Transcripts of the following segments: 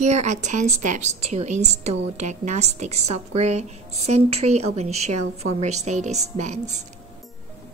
Here are 10 steps to install diagnostic software Xentry OpenShell for Mercedes-Benz.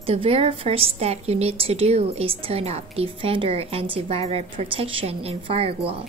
The very first step you need to do is turn off Defender antivirus protection and firewall.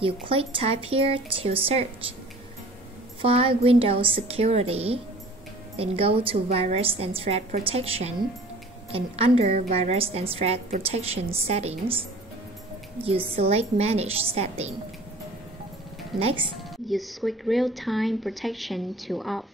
You click type here to search. Find Windows Security, then go to Virus and Threat Protection, and under Virus and Threat Protection settings, you select Manage Setting. Next, you switch real-time protection to off.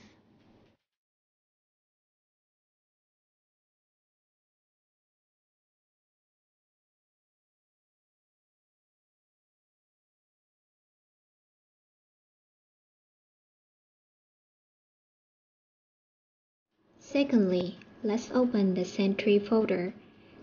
Secondly, let's open the Xentry folder,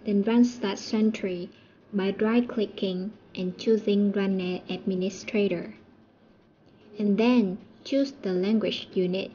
then run Start Xentry by right-clicking and choosing Run as Administrator and then choose the language you need.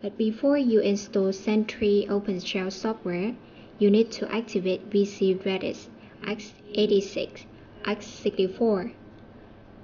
But before you install Xentry OpenShell software, you need to activate VC Redis x86, x64.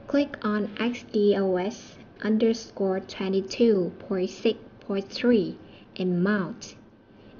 Click on XDOS underscore 22.6.3 and mount,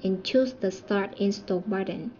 and choose the Start Install button.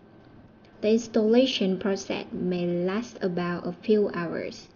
The installation process may last about a few hours.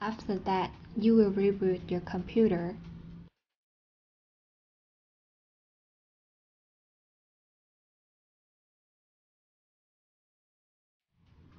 After that, you will reboot your computer.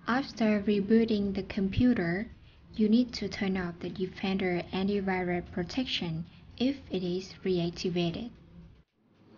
After rebooting the computer, you need to turn off the Defender antivirus protection if it is reactivated.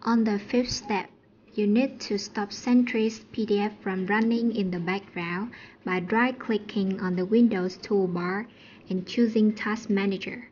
On the fifth step, you need to stop Xentry's PDF from running in the background by right-clicking on the Windows toolbar and choosing Task Manager.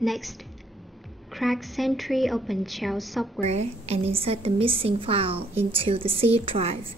Next, crack Xentry OpenShell software and insert the missing file into the C drive.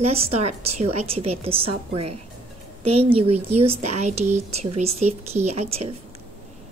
Let's start to activate the software. Then you will use the ID to receive key active.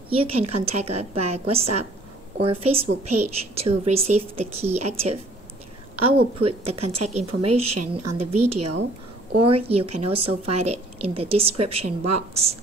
You can contact us by WhatsApp or Facebook page to receive the key active. I will put the contact information on the video or you can also find it in the description box.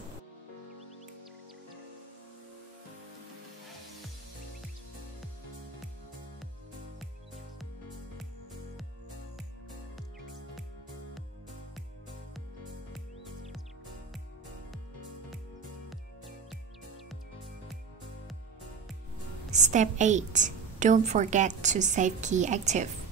Step 8. Don't forget to save key active.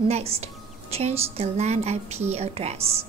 Next, change the LAN IP address.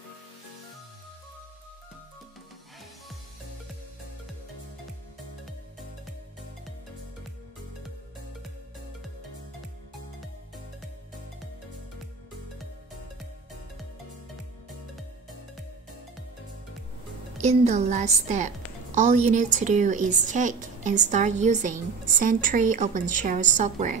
In the last step, all you need to do is check and start using Xentry OpenShell software.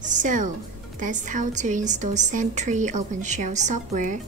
So, that's how to install Xentry OpenShell software.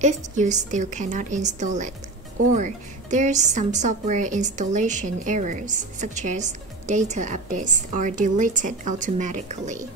If you still cannot install it, or there's some software installation errors such as data updates are deleted automatically,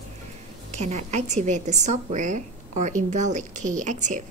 cannot activate the software, or invalid key active,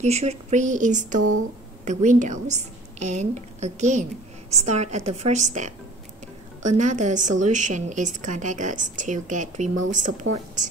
you should reinstall the Windows and again start at the first step. Another solution is contact us to get remote support.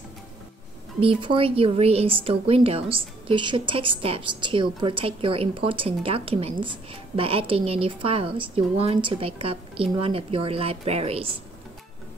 Before you reinstall Windows, you should take steps to protect your important documents by adding any files you want to backup in one of your libraries.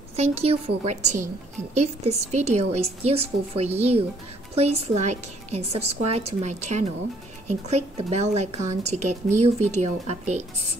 Thank you for watching and if this video is useful for you, please like and subscribe to my channel and click the bell icon to get new video updates.